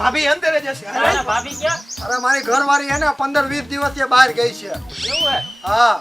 ભાભી અંદર જ હશે. ના, ના, ભાભી ક્યાં? અરે મારી ઘરવાળી હે ને પંદર વીસ દિવસથી બહાર ગઈ છે. એવું હે? હા.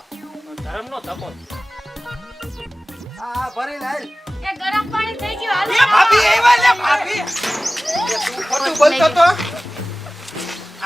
ધર્મ નો ધક્કો આ ભરી લાલ એ ગરમ પાણી થઈ ગયું હાલ. એ ભાભી એ વાલે ભાભી. તું ખોટું બોલતો તો?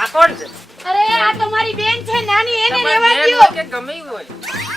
આ કોણ છે? અરે આ તો મારી બેન છે નાની એને રહેવા બેન કે ગમે હોય?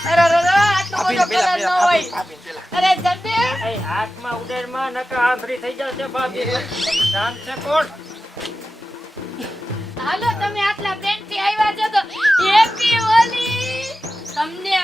અરે અરે અરે, આટલો બધો કલર ન હોય. અરે જલ્દી હાથમાં ઉડેરમાં નકર આંધળી થઈ જશે ભાભી નામ છે કોણ? હાલો તમે આટલા પ્રેમથી આવ્યા છો તો હેપી હોલી તમને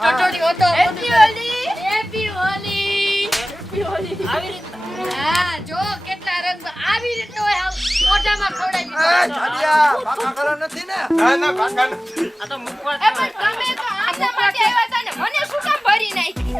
ટટોડી હતો happy Holi happy Holi happy Holi આવી રીતના હા જો કેટલા રંગ આવી રીતે હોય મોઢામાં ખવડાવી એ જાડિયા પાકા કલર નથી ને? ના ના કાકા આ તો મુખવાસ તમે તો આટલા માટે આવ્યા હતા ને મને શું કામ ભરી નાખી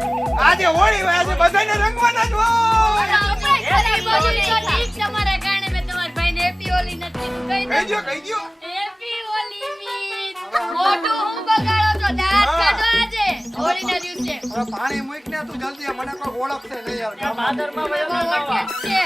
આજે હોળી હોય આજે બધાને રંગવાના જ હોય. ખરાબ હોલી તો ઠીક તમારા કારણે મેં તમારા ભાઈને હેપી હોલી નથી કીધું કહી કહી દો દ્યો કહી દ્યો. હેપી હોલી મીત મોઢું હું બગાડો છો દાંત કાઢો આજે. હોળીના દિવસે. પાણી મૂક તું જલ્દી મને કોઈ ઓળખશે નહીં યાર ભાદરમાં તમે વયો બહુ ના ઓળખે જ છે.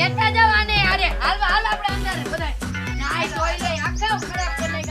લેતા જાવ આને અરે હાલ હાલ આપણે અંદર બધાય. નાઈ ધોઈ લઈ આખા ખરાબ કરી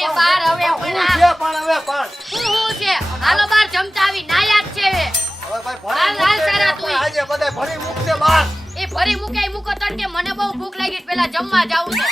ને બાર હવે હું છે પણ હવે પણ હું હું છે? હાલો બાર જમતા આવી નાયા જ છે હવે. ભાઈ હાલ, તું. આજે બધાય ભરી મૂકશે બાર. એ ભરી મૂકે મૂકો તડકે મને બહુ ભૂખ લાગી પેલા જમવા જાવું છે.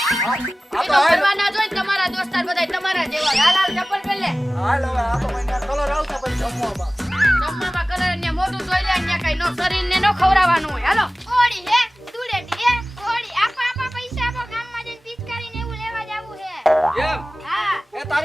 આ તો ફરવા ના જોઈ ને તમારા દોસ્તાર બધાય તમારા જેવા. હાલ હાલ ચપ્પલ પહેલે હાલ હવે આ તો મને કલર આવશે પછી જમવામાં. જમવામાં કલર ને મોઢું જોઈ લે ને કઈ નો શરીર ને નો ખવડાવવાનું હોય. હાલો.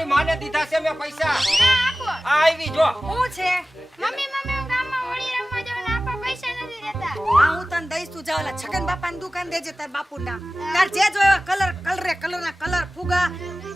એ માને દીધા છે મેં પૈસા? ના આપો. આ આવી જો. હું છે? મમ્મી મમ્મી હું ગામમાં હોળી રમવા જાઉં ને આપો પૈસા નથી દેતા. હા હું તને દઈશ તું જા ઓલા છગન બાપાની દુકાન દેજે તાર બાપુના તાર જે જોયો કલર કલરે ના કલર ફુગા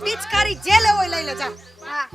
પિચકારી જે લેવો હોય લઈ લે જા.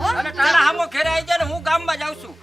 અને તારા હામો ઘેરે આવી જાય ને હું ગામમાં જાઉં છું.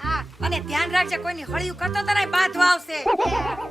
અને ધ્યાન રાખજે કોઈની હળિયું કરતો તને બાધવા આવશે.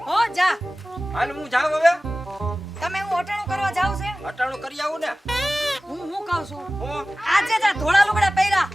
હો જા. હાલ હું જાઉં હવે. તમે હું અટાણું કરવા જાવ છે? અટાણું કરી આવું ને. હું હું કહું છું? આજે જ ધોળા લુગડા પહેર્યા.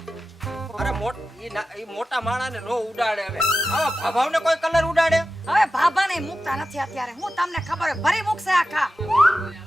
અરે મોટ ઈ ઈ મોટા માણાને નો ઉડાડે હવે. આવા ભાભાવને કોઈ કલર ઉડાડે? હવે ભાભાને મૂકતા નથી અત્યારે. હું તમને ખબર હે ભરી મૂકશે આખા.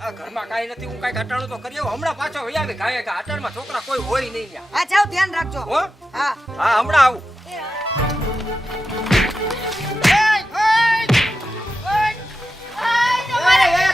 આ ઘરમાં કાઈ નથી હું કાઈ અટાણું તો કરી આવું. હમણાં પાછો વઈ આવે ગાય ગા અટાણમાં છોકરા કોઈ હોય નહીં આ જાવ ધ્યાન રાખજો. હો? હા. હા હમણાં આવું.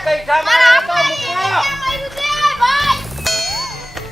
તો મૂકો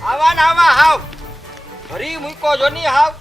આવા ના આવા હાવ. ભરી મૂકો જો ની હાવ.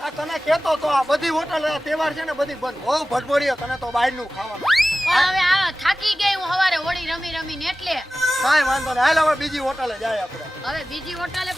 આ તને કેતો તો આ બધી હોટલ તહેવાર છે ને બધી બંધ બહુ ભટભડીએ તને તો બહારનું ખાવાનું પણ હવે આ થાકી ગઈ હું હવારે હોળી રમી રમીને એટલે. કાંઈ વાંધો નહીં. હાલ હવે બીજી હોટલે જાય આપણે. હવે બીજી હોટલે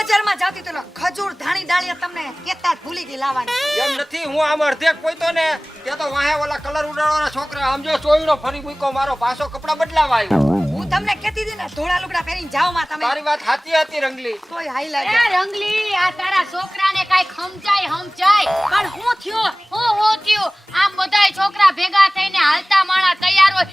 બજારમાં જાતી તો ખજૂર ધાણી ડાળિયા તમને કેતા ભૂલી ગઈ લાવવાની એમ નથી હું આમ અર્ધેક પોઈતો ને કે તો વાહે ઓલા કલર ઉડાડવાના છોકરા આમ જો ચોઈનો ફરી મૂકો મારો પાછો કપડા બદલાવા આવ્યો. હું તમને કહેતી હતી ને ધોળા લુગડા પહેરીને જાવમાં તમે. તારી વાત સાચી હતી રંગલી. તોય હાઈ એ રંગલી આ તારા છોકરાને કાઈ ખમજાય હમજાય પણ હું થયો હું હું થયો. આમ બધાય છોકરા ભેગા થઈને હાલતા માણા તૈયાર હોય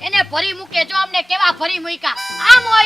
એને ભરી મૂકે જો અમને કેવા ભરી મૂક્યા. આમ હોય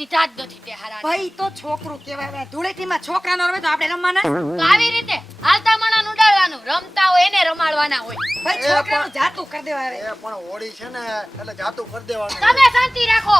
દીધા જ નથી તે હારા ભાઈ તો છોકરું કહેવાય. ધૂળેટીમાં છોકરાનો રમે તો આપણે રમવાના? તો આવી રીતે હાલતા માણા ઉડાડવાનું રમતા હોય એને રમાડવાના હોય. ભાઈ છોકરાનું જાતું કરી દેવા એ પણ હોળી છે ને એટલે જાતું કરી દેવાનું. તમે શાંતિ રાખો.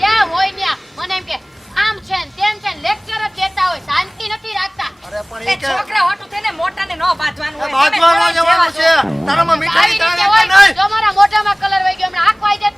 જ્યાં હોય ત્યાં. મને એમ કે આમ છે ને તેમ છે ને લેક્ચર જ દેતા હોય. શાંતિ નથી રાખતા. અરે પણ એ છોકરા હોટું થઈને મોટાને ન બાંધવાનું એ હોય. તમે જવાનું છે. તારામાં મીઠાઈ હોય નહીં? તમારા મોઢામાં કલર વહી ગયો હમણાં આંખ વાઈ જાય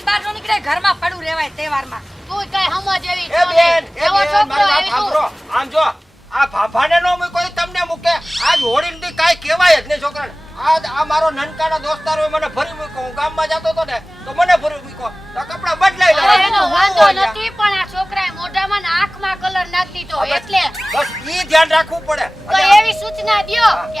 નીકળે ઘરમાં પડું રહેવાય તહેવારમાં. તું કઈ સમજ એવી એ બેન એ એવો બેન છોકરો મારી તું. સાંભળો. આમ જો આ ભાભાને નો મૂકો ઈ તમને મૂકે. આજ હોળી ની કાંઈ કહેવાય જ નહીં છોકરાને. આજ આ મારો નનકાનો દોસ્તાર હોય મને ફરી મૂકો હું ગામમાં જતો હતો ને તો મને ફરી મૂકો તો કપડા બદલાઈ અરે એનો વાંધો નથી પણ આ છોકરાએ મોઢામાં ને આંખમાં કલર નાખી દીધો હવે એટલે બસ ઈ ધ્યાન રાખવું પડે. તો અને એવી સૂચના દ્યો કે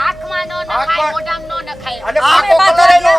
આંખમાં નો નખાય આંખમાં- મોઢામાં નો નખાય. અને પાકો કલર એનો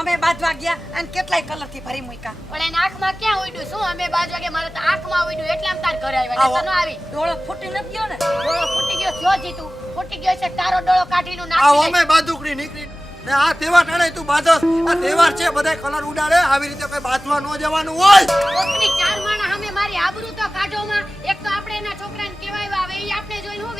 અમે બાંધવા ગયા અને કેટલાય કલરથી ભરી મૂક્યા. પણ એને આંખમાં ક્યાં ઉડ્યું? શું અમે બાજુ વાગે મારે તો આંખમાં ઉડ્યું. એટલે આમ તાર ઘરે આવ્યા. ન આવી. ડોળો ફૂટી નથી ગયો ને? ડોળો ફૂટી ગયો. થયો જીતું. ફૂટી ગયો છે. તારો ડોળો કાઢીનું નાખી દે. અમે બાદુકડી નીકળી. ને આ તહેવાર ટાણે તું બાજસ આ તહેવાર છે બધા કલર ઉડાડે. આવી રીતે કોઈ બાજવા ન જવાનું હોય. કોકની ચાર માણા સામે મારી આબરૂ તો કાઢોમાં એક તો આપણે એના છોકરાને કહેવાય આવે. એ આપણે જોઈને હું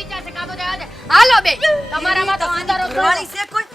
વિચારશે છે આ બધા હાલો બે તમારામાં તો થયો. છે કોઈ?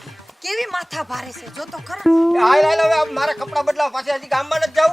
કેવી માથા ભારે છે? જો તો ખરા. હાલ હાલ હવે મારા કપડાં બદલાવ પાછી હજી ગામમાં ન જાવ.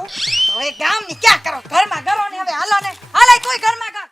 હવે ગામની ક્યાં કરો? ઘરમાં કરો ને હવે હાલો ને. હાલાય કોઈ ઘરમાં કર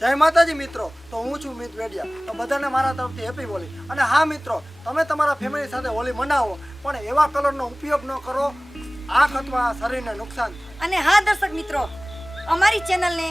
જય માતાજી મિત્રો. તો હું છું મિત વેડિયા. તો બધાને મારા તરફથી હેપી હોલી. અને હા મિત્રો તમે તમારા ફેમિલી સાથે હોલી મનાવો. પણ એવા કલરનો ઉપયોગ ન કરો. આંખ અથવા શરીરને નુકસાન અને હા દર્શક મિત્રો અમારી ચેનલને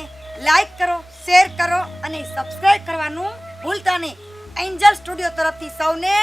લાઈક કરો શેર કરો અને સબસ્ક્રાઇબ કરવાનું ભૂલતા નહીં. એન્જલ સ્ટુડિયો તરફથી સૌને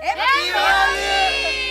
હેપી હોલી